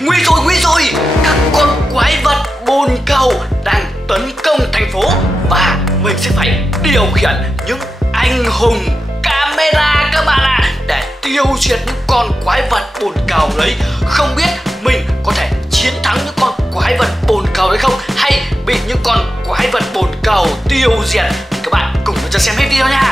nguy rồi nguy rồi. Các con quái vật bồn cầu đang tấn công thành phố và mình sẽ phải điều khiển những anh hùng camera các bạn ạ để tiêu diệt những con quái vật bồn cầu đấy. Không biết mình có thể chiến thắng những con quái vật bồn cầu đấy không? Hay bị những con quái vật bồn cầu tiêu diệt? Các bạn cùng cho xem hết video nha.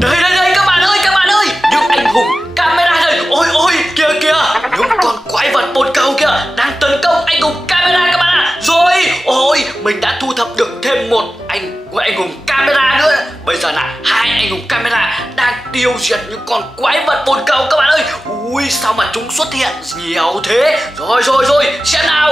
Đây đây đây, các bạn ơi, các bạn ơi. Những anh hùng camera đây. Ôi ôi, kìa kìa. Những con quái vật bồn cầu kia đang tấn công anh hùng camera, các bạn ạ. Rồi, ôi, mình đã thu thập được thêm một anh của anh hùng camera nữa. Bây giờ là hai anh hùng camera đang tiêu diệt những con quái vật bồn cầu, các bạn ơi. Ui, sao mà chúng xuất hiện nhiều thế? Rồi rồi rồi, xem nào.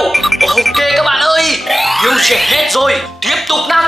Ok, các bạn ơi. Tiêu diệt hết rồi. Tiếp tục tiếp tục nào.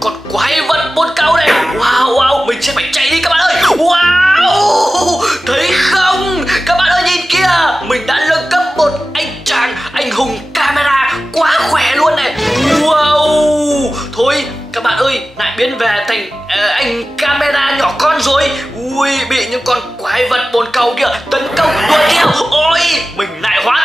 Con quái vật bồn cầu này. Wow wow mình sẽ phải chạy đi các bạn ơi. Wow thấy không? Các bạn ơi nhìn kia mình đã nâng cấp một anh chàng anh hùng camera quá khỏe luôn này. Wow thôi các bạn ơi lại biến về thành uh, anh camera nhỏ con rồi. Ui bị những con quái vật bồn cầu kia tấn công đuổi theo ôi mình lại hóa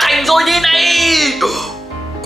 thành rồi như này.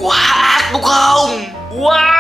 Quá ác đúng không? Wow.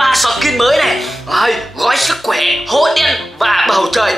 Ba skin mới này. Ai, gói sức khỏe hố đen và bầu trời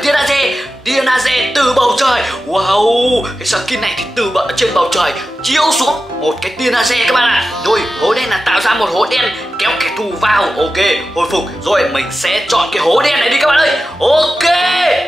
tia laser từ bầu trời. Wow cái skin này thì từ bờ trên bầu trời chiếu xuống một cái tia các bạn ạ. Rồi hố đen là tạo ra một hố đen kéo kẻ thù vào. Ok hồi phục. Rồi mình sẽ chọn cái hố đen này đi các bạn ơi. Ok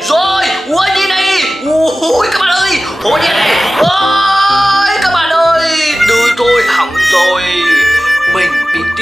rồi ui đi này ui các bạn ơi hố đen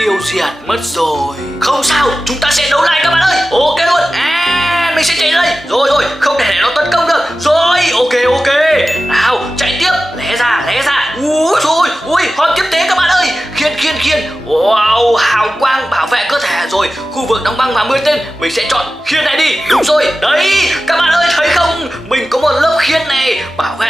tiêu diệt mất rồi. Không sao, chúng ta sẽ đấu lại các bạn ơi. Ok luôn. À mình sẽ chạy đây. Rồi rồi, không để nó tấn công được. Rồi, ok ok. Nào, chạy tiếp. Lé ra lé ra. Ui, rồi, ui hòn tiếp tế các bạn ơi. Khiên khiên khiên. Wow, hào quang bảo vệ cơ thể rồi. Khu vực đóng băng và mưa tên, mình sẽ chọn khiên này đi. Đúng rồi. Đấy, các bạn ơi, thấy không? Mình có một lớp khiên này bảo vệ.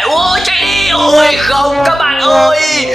Ôi chạy đi. Ôi không các bạn ơi.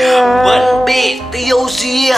Vẫn bị tiêu diệt.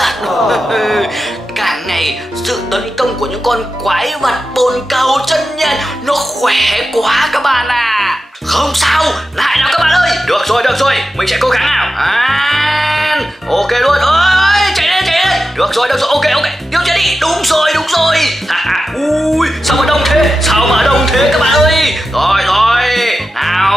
Càng ngày sự tấn công của những con quái vật bồn cầu chân nhân nó khỏe quá các bạn à không sao. Lại nào các bạn ơi. Được rồi được rồi. Mình sẽ cố gắng nào. À, ok luôn. Ơi chạy lên chạy lên. Được rồi được rồi. Ok ok. Tiêu chạy đi. Đúng rồi đúng rồi. À, à, ui sao mà đông thế? Sao mà đông thế các bạn ơi? Rồi rồi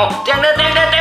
now.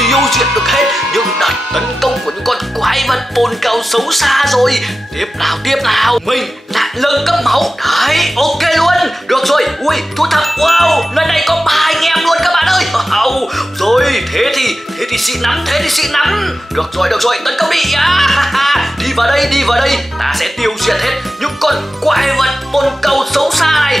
Tiêu diệt được hết những đợt tấn công của những con quái vật bồn cầu xấu xa rồi. Tiếp nào tiếp nào mình lại nâng cấp máu. Đấy ok luôn. Được rồi ui thu thập wow lần này có ba anh em luôn các bạn ơi. Wow. rồi thế thì thế thì xịn lắm thế thì xịn lắm được rồi được rồi tấn công đi. À, đi vào đây đi vào đây. Ta sẽ tiêu diệt hết những con quái vật bồn cầu xấu xa này.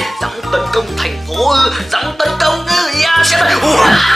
Dám tấn công thành phố ư dám tấn công ư yeah, xem này wow.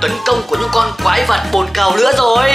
Tấn công của những con quái vật bồn cầu nữa rồi.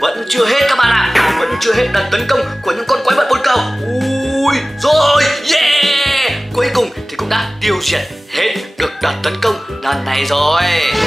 Vẫn chưa hết các bạn ạ. À. vẫn chưa hết đợt tấn công của những con quái vật bốn cầu. Ui rồi, yeah! Cuối cùng thì cũng đã tiêu diệt hết được đợt tấn công lần này rồi.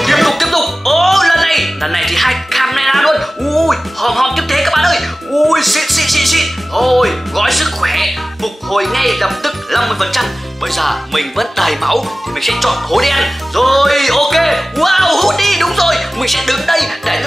Tiếp tục tiếp tục. Ô, lần này lần này thì hai camera luôn. Ui, hòm hòm tiếp tế các bạn ơi. Ui, xịn xịn xịn xịn. Thôi, gói sức khỏe, Phục hồi ngay lập tức 50% Bây giờ mình vẫn đầy máu Thì mình sẽ chọn hố đen. Rồi, ok. Wow, hút đi, đúng rồi. Mình sẽ đứng đây để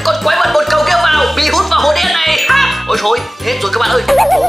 thôi. Hết rồi các bạn ơi.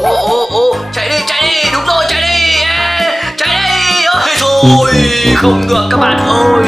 Ô ô ô chạy đi chạy đi. Đúng rồi chạy đi. Yeah. Chạy đi. Ôi rồi. Không được các bạn ơi.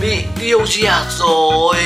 Bị tiêu diệt rồi.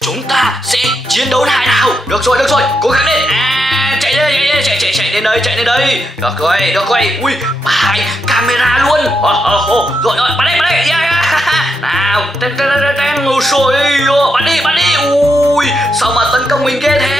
Chúng ta sẽ chiến đấu lại nào. Được rồi được rồi. Cố gắng lên. À, chạy lên chạy lên chạy chạy chạy đến đây chạy đến đây. Được rồi được rồi. Ui bài camera luôn. Oh, oh, oh. rồi rồi bắn đây bắn đây. Yeah, dạ, dạ. yeah. nào tên tên tên tên ôi trời bắn đi bắn đi. Ui sao mà tấn công mình ghê thế?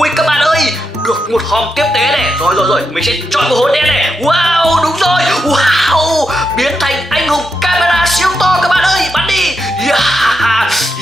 Ui các bạn ơi. Được một hòm tiếp tế này. Rồi rồi rồi mình sẽ chọn một hố đen này. Wow đúng rồi. Wow biến thành anh hùng camera siêu to các bạn ơi. Bắn đi. Yeah.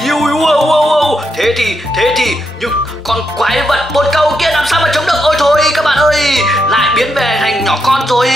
wow, wow, wow. thế thì thế thì Nhưng con quái vật bồn cầu kia làm sao mà chống được? Ôi thôi các bạn ơi lại biến về thành nhỏ con rồi.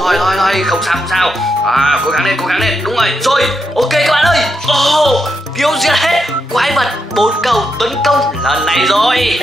Rồi rồi rồi không sao không sao. À cố gắng lên cố gắng lên. Đúng rồi. Rồi ok các bạn ơi. Oh, tiêu diệt hết. Quái vật bốn cầu tấn công lần này rồi.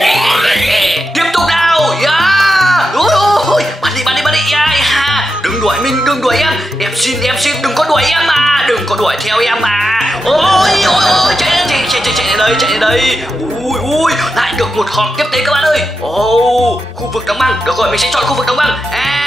Tiếp tục nào. Dạ. Yeah ui ui bắn đi bắn đi bắn đi. Yeah, đừng đuổi mình đừng đuổi em. Em xin em xin đừng có đuổi em mà. Đừng có đuổi theo em mà. Ôi ôi ôi. Chạy chạy chạy chạy chạy đây chạy đây. Ui ui. Lại được một hòn tiếp tế các bạn ơi. Ô oh, khu vực đóng băng. Được rồi mình sẽ chọn khu vực đóng băng. À,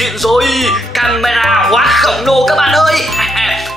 xịn rồi. Camera quá khổng lồ các bạn ơi.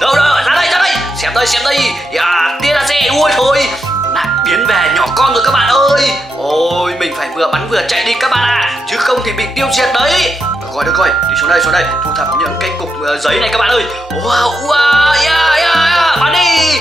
Đâu đâu ra đây ra đây. Xem đây xem đây. À, tia là xe ui thôi. Lại biến về nhỏ con rồi các bạn ơi. Ôi mình phải vừa bắn vừa chạy đi các bạn ạ. À. chứ không thì bị tiêu diệt đấy. Được rồi được rồi. Đi xuống đây xuống đây. Thu thập những cái cục uh, giấy này các bạn ơi. Wow wow yeah yeah yeah bắn đi.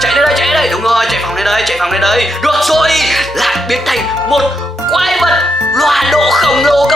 Chạy đến đây chạy đến đây. Đúng rồi chạy phòng lên đây chạy phòng lên đây. Được rồi. Lại biến thành một quái vật loa độ khổng lồ các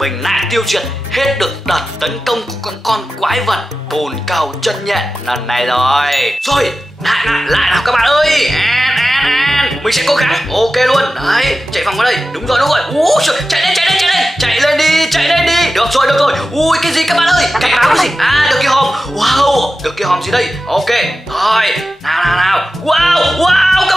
mình lại tiêu diệt hết được đợt tấn công của con con quái vật. Bồn cầu chân nhện lần này rồi. Rồi, lại lại lại nào các bạn ơi. An an an. Mình sẽ cố gắng. Ok luôn. Đấy, chạy vòng qua đây. Đúng rồi đúng rồi. Ui chạy lên chạy lên chạy lên. Chạy lên đi, chạy lên đi. Được rồi được rồi. Ui, cái gì các bạn ơi? Cảnh báo cái gì? À được cái hòm. Wow, được cái hòm gì đây? Ok. Rồi, nào nào nào. Wow wow, các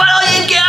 bạn ơi, nhìn kìa.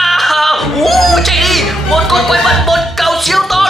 Ui chạy đi. Một con quái vật bồn cầu siêu to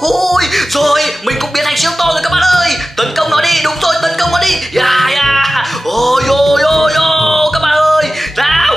ui rồi, mình cũng biến thành siêu to rồi các bạn ơi. Tấn công nó đi, đúng rồi, tấn công nó đi. Yeah yeah ôi ôi ôi ôi, các bạn ơi. Nào.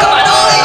Các bạn ơi,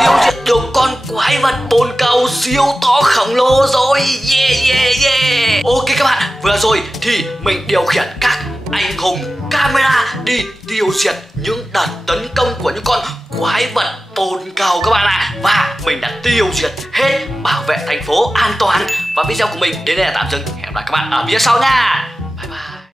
tiêu diệt được con quái vật bồn cầu siêu to khổng lồ rồi. Yeah yeah yeah. Ok các bạn, vừa rồi thì mình điều khiển các anh hùng camera đi tiêu diệt những đợt tấn công của những con quái vật bồn cầu các bạn ạ. Và mình đã tiêu diệt hết bảo vệ thành phố an toàn. Và video của mình đến đây là tạm dừng. Hẹn gặp lại các bạn ở video sau nha.